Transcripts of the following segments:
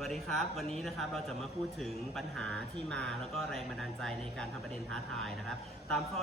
สวัสดีครับ วันนี้นะครับเราจะมาพูดถึงปัญหาที่มาแล้วก็แรงบันดาลใจในการทำประเด็นท้าทายนะครับ ตามข้อ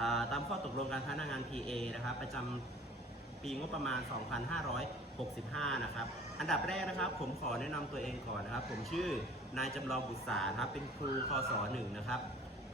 อตามข้อตกลงการพนักงาน PA นะครับ ประจำปีงบประมาณ 2565 นะครับ อันดับแรกนะครับผมขอแนะนำตัวเองก่อนนะครับ ผมชื่อนายจำลองบุษาครับเป็นครูคศ1นะครับ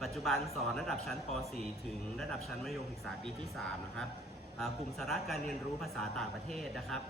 ปัจจุบันสอนระดับชั้นป .4 ถึงระดับชั้นมัธยมศึกษาปีที่ 3 นะครับกลุ่มสาระการเรียนรู้ภาษาต่างประเทศนะครับ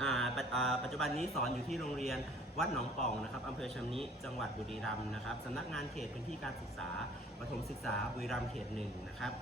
อ่าปัจอ่าปัจจุบันนี้สอนอยู่ที่โรงเรียนวัดหนองป่องนะครับอำเภอชำนิจังหวัดบุรีรัมย์นะครับสำนักงานเขตพื้นที่การศึกษาประถมศึกษาบุรีรัมย์เขตหนึ่งนะครับ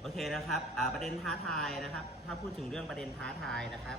โอเคนะครับประเด็นท้าทายนะครับ ถ้าพูดถึงเรื่องประเด็นท้าทายนะครับ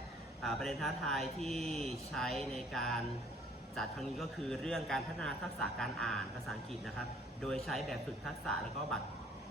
ประเด็นท้าทายที่ใช้ในการจัดครั้งนี้ก็คือเรื่องการพัฒนาทักษะการอ่านภาษาอังกฤษนะครับ โดยใช้แบบฝึกทักษะแล้วก็บัตร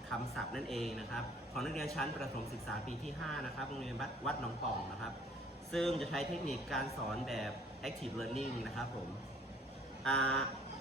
คำศัพท์นั่นเองนะครับ ของนักเรียนชั้นประถมศึกษาปีที่ 5 นะครับ โรงเรียนวัดวัดหนองป่องนะครับ ซึ่งจะใช้เทคนิคการสอนแบบ active learning นะครับผม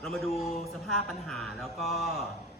เรามาดูสภาพปัญหาแล้วก็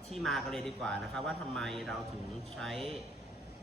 ที่มากันเลยดีกว่านะครับ ว่าทำไมเราถึงใช้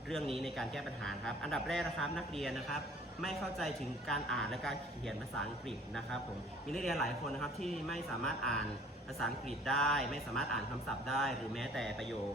เรื่องนี้ในการแก้ปัญหาครับ อันดับแรกนะครับนักเรียนนะครับ ไม่เข้าใจถึงการอ่านและการเขียนภาษาอังกฤษนะครับผมมีนักเรียนหลายคนนะครับที่ไม่สามารถอ่านภาษาอังกฤษได้ ไม่สามารถอ่านคำศัพท์ได้ หรือแม้แต่ประโยค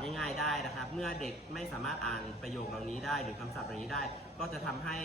ง่ายๆได้นะครับ เมื่อเด็กไม่สามารถอ่านประโยคเหล่านี้ได้ หรือคำศัพท์เหล่านี้ได้ ก็จะทำให้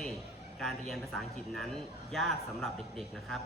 การเรียนภาษาอังกฤษนั้น ยากสำหรับเด็กๆนะครับ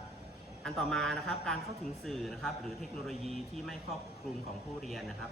อันต่อมานะครับการเข้าถึงสื่อนะครับหรือเทคโนโลยีที่ไม่ครอบคลุมของผู้เรียนนะครับ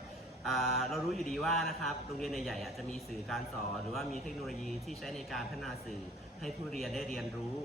เรารู้อยู่ดีว่านะครับโรงเรียนใหญ่ๆอะจะมีสื่อการสอน หรือว่ามีเทคโนโลยีที่ใช้ในการพัฒนาสื่อให้ผู้เรียนได้เรียนรู้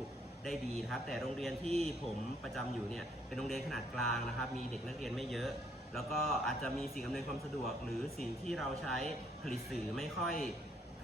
ได้ดีนะครับ แต่โรงเรียนที่ผมประจำอยู่เนี่ยเป็นโรงเรียนขนาดกลางนะครับ มีเด็กนักเรียนไม่เยอะ แล้วก็อาจจะมีสิ่งอำนวยความสะดวก หรือสิ่งที่เราใช้ผลิตสื่อไม่ค่อย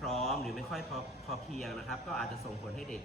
พร้อมหรือไม่ค่อยพอพอเพียงนะครับ ก็อาจจะส่งผลให้เด็ก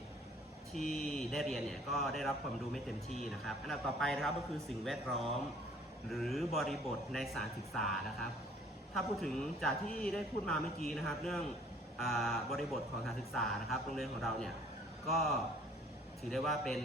ที่ได้เรียนเนี่ยก็ได้รับความรู้ไม่เต็มที่นะครับ อันดับต่อไปนะครับก็คือสิ่งแวดล้อม หรือบริบทในสารศึกษานะครับ ถ้าพูดถึงจากที่ได้พูดมาเมื่อกี้นะครับ เรื่องอบริบทของสารศึกษานะครับ โรงเรียนของเราเนี่ยก็ถือได้ว่าเป็น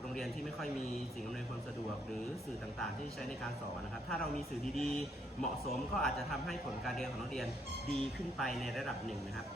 โรงเรียนที่ไม่ค่อยมีสิ่งอำนวยความสะดวก หรือสื่อต่างๆ ที่ใช้ในการสอนนะครับ ถ้าเรามีสื่อดีๆ เหมาะสมก็อาจจะทำให้ผลการเรียนของนักเรียนดีขึ้นไปในระดับหนึ่งนะครับ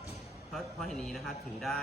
เพราะเพราะเหตุนี้นะครับถึงได้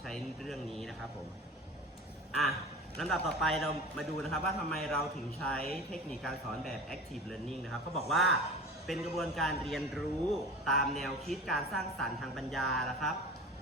ใช้เรื่องนี้นะครับผมอะลำดับต่อไปเรามาดูนะครับ ว่าทำไมเราถึงใช้เทคนิคการสอนแบบ active learning นะครับเขาบอกว่าเป็นกระบวนการเรียนรู้ตามแนวคิดการสร้างสรรค์ทางปัญญานะครับ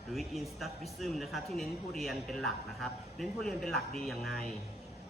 หรือ instructivism นะครับที่เน้นผู้เรียนเป็นหลักนะครับ เน้นผู้เรียนเป็นหลักดีอย่างไง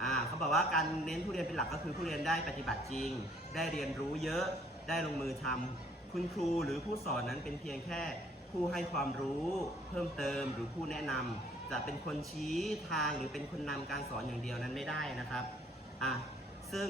อ่าเขาบอกว่าการเน้นผู้เรียนเป็นหลักก็คือผู้เรียนได้ปฏิบัติจริง ได้เรียนรู้เยอะได้ลงมือทำคุณครูหรือผู้สอนนั้นเป็นเพียงแค่ผู้ให้ความรู้เพิ่มเติมหรือผู้แนะนำจะเป็นคนชี้ทางหรือเป็นคนนำการสอนอย่างเดียวนั้นไม่ได้นะครับอะซึ่ง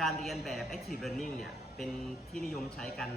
การเรียนแบบ active learning เนี่ยเป็นที่นิยมใช้กัน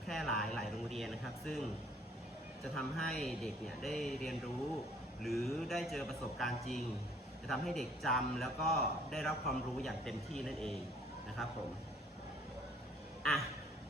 แพร่หลายหลายโรงเรียนนะครับ ซึ่ง จะทำให้เด็กเนี่ยได้เรียนรู้ หรือได้เจอประสบการณ์จริง จะทำให้เด็กจำแล้วก็ได้รับความรู้อย่างเต็มที่นั่นเองนะครับผมอะ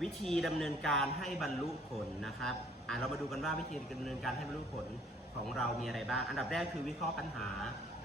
วิธีดำเนินการให้บรรลุผลนะครับอะเรามาดูกันว่าวิธีดำเนินการให้บรรลุผลของเรามีอะไรบ้าง อันดับแรกคือวิเคราะห์ปัญหา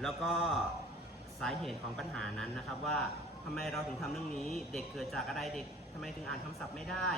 แล้วก็สาเหตุของปัญหานั้นนะครับว่าทำไมเราถึงทำเรื่องนี้ เด็กเกิดจากอะไรเด็กทำไมถึงอ่านคำศัพท์ไม่ได้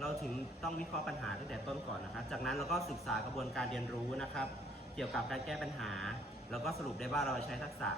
เราถึงต้องวิเคราะห์ปัญหาตั้งแต่ต้นก่อนนะครับ จากนั้นเราก็ศึกษากระบวนการเรียนรู้นะครับ เกี่ยวกับการแก้ปัญหา แล้วก็สรุปได้ว่าเราใช้ทักษะ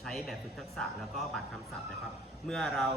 ใช้แบบฝึกทักษะแล้วก็บัตรคำศัพท์นะครับ เมื่อเรา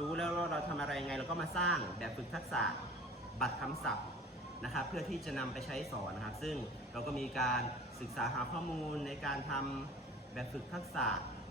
รู้แล้วว่าเราทำอะไรยังไง เราก็มาสร้างแบบฝึกทักษะบัตรคำศัพท์นะครับ เพื่อที่จะนำไปใช้สอนนะครับ ซึ่งเราก็มีการศึกษาหาข้อมูลในการทำแบบฝึกทักษะ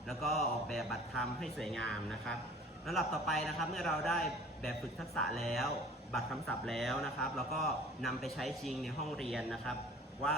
แล้วก็ออกแบบบัตรคำให้สวยงามนะครับลำดับต่อไปนะครับ เมื่อเราได้ แบบฝึกทักษะแล้ว บัตรคำศัพท์แล้วนะครับ แล้วก็นำไปใช้จริงในห้องเรียนนะครับว่า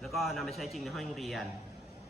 แล้วก็นำไปใช้จริงในห้องเรียน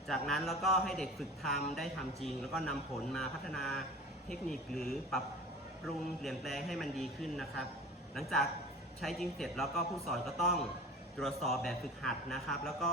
จากนั้นแล้วก็ให้เด็กฝึกทำได้ทำจริง แล้วก็นำผลมาพัฒนาเทคนิคหรือปรับปรุงเปลี่ยนแปลงให้มันดีขึ้นนะครับ หลังจากใช้จริงเสร็จแล้วก็ผู้สอนก็ต้องตรวจสอบแบบฝึกหัดนะครับ แล้วก็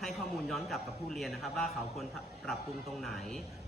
ให้ข้อมูลย้อนกลับกับผู้เรียนนะครับ ว่าเขาควรปรับปรุงตรงไหน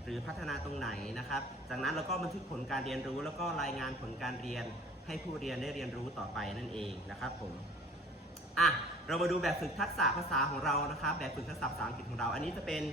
รือพัฒนาตรงไหนนะครับ จากนั้นเราก็บันทึกผลการเรียนรู้ แล้วก็รายงานผลการเรียนให้ผู้เรียนได้เรียนรู้ต่อไปนั่นเองนะครับผมอะเรามาดูแบบฝึกทักษะภาษาของเรานะครับ แบบฝึกทักษะภาษาอังกฤษของเรา อันนี้จะเป็น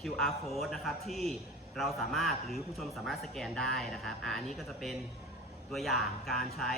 QR code นะครับที่เราสามารถหรือผู้ชมสามารถสแกนได้นะครับอะอันนี้ก็จะเป็นตัวอย่างการใช้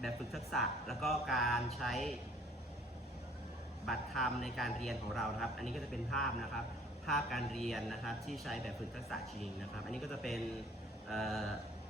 แบบฝึกทักษะ แล้วก็การใช้บัตรคำในการเรียนของเรานะครับ อันนี้ก็จะเป็นภาพนะครับาพการเรียนนะครับที่ใช้แบบฝึกทักษะจริงนะครับ อันนี้ก็จะเป็น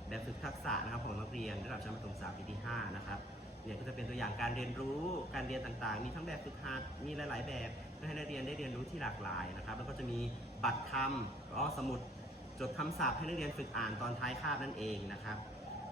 แบบฝึกทักษะนะครับของนักเรียนระดับชั้นประถมศึกษาปีที่5นะครับเนี่ยก็จะเป็นตัวอย่างการเรียนรู้การเรียนต่างๆ มีทั้งแบบฝึกหัดมีหลายๆ แบบเพื่อให้นักเรียนได้เรียนรู้ที่หลากหลายนะครับ แล้วก็จะมีบัตรคำอ๋อสมุดจดคำศัพท์ให้นักเรียนฝึกอ่านตอนท้ายคาบนั่นเองนะครับ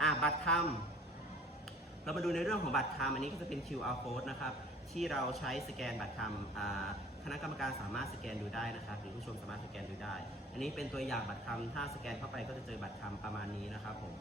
อะบัตรคำเรามาดูในเรื่องของบัตรคำอันนี้ก็จะเป็น QR code นะครับที่เราใช้สแกนบัตรคำอ่า ณะกรรมการสามารถสแกนดูได้นะครับหรือผู้ชมสามารถสแกนดูได้ อันนี้เป็นตัวอย่างบัตรคำถ้าสแกนเข้าไปก็จะเจอบัตรคำประมาณนี้นะครับผม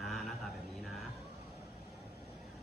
อ่าหน้าตาแบบนี้นะ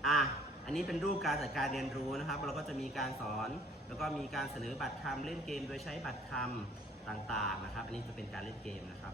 อะอันนี้เป็นรูปการจัดการเรียนรู้นะครับ เราก็จะมีการสอน แล้วก็มีการเสนอบัตรคำเล่นเกม โดยใช้บัตรคำต่างๆนะครับ อันนี้จะเป็นการเล่นเกมนะครับ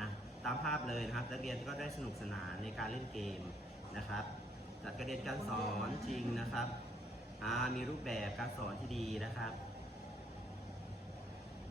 อะตามภาพเลยนะครับนักเรียนก็ได้สนุกสนานในการเล่นเกมนะครับจัดการเรียนการสอนจริงนะครับ อ่ามีรูปแบบการสอนที่ดีนะครับ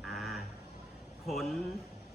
อ่าผล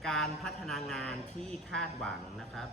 การพัฒนางานที่คาดหวังนะครับ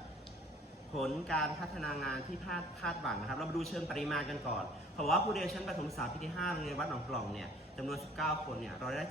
ผลการพัฒนางานที่คาดคาดหวังนะครับ เรามาดูเชิงปริมาณกันก่อน เพราะว่าผู้เรียนชั้นประถมศึกษาปีที่5โรงเรียนวัดหนองปล่องเนี่ยจำนวน 19 คนเนี่ยร้อยละ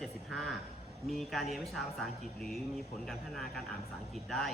75 มีการเรียนวิชาภาษาอังกฤษ หรือมีผลการพัฒนาการอ่านภาษาอังกฤษได้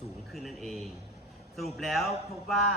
สูงขึ้นนั่นเอง สรุปแล้วพบว่า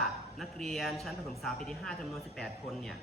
นักเรียนชั้นประถมศึกษาปีที่ 5จำนวน 18 คนเนี่ย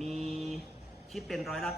มีคิดเป็นร้อยละ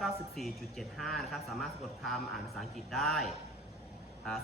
94.75 นะครับ สามารถสะกดคำอ่านภาษาอังกฤษได้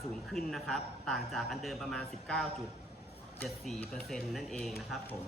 สูงขึ้นนะครับ ต่างจากอันเดิมประมาณ 19.74%นั่นเองนะครับผม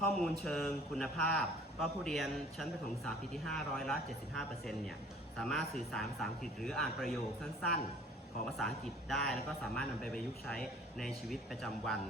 ข้อมูลเชิงคุณภาพ ก็ผู้เรียนชั้นประถมศึกษาปีที่5ร้อยละ75%เนี่ย สามารถสื่อสารภาษาอังกฤษหรืออ่านประโยคสั้นๆ ของภาษาอังกฤษได้ แล้วก็สามารถนำไปประยุกต์ใช้ในชีวิตประจำวัน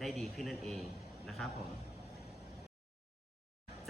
ได้ดีขึ้นนั่นเองนะครับผม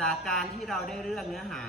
จากการที่เราได้เรื่องเนื้อหา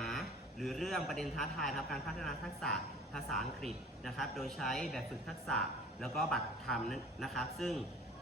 หรือเรื่องประเด็นท้าทายนะครับการพัฒนาทักษะภาษาอังกฤษนะครับ โดยใช้แบบฝึกทักษะแล้วก็บัตรคำนั้นนะครับ ซึ่ง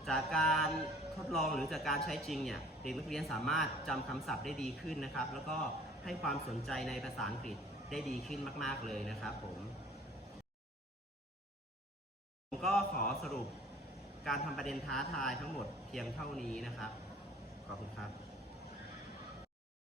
จากการทดลองหรือจากการใช้จริงเนี่ยเด็กนักเรียนสามารถจำคำศัพท์ได้ดีขึ้นนะครับ แล้วก็ให้ความสนใจในภาษาอังกฤษได้ดีขึ้นมาก ๆ เลยนะครับผมผมก็ขอสรุปการทำประเด็นท้าทายทั้งหมดเพียงเท่านี้นะครับ ขอบคุณครับ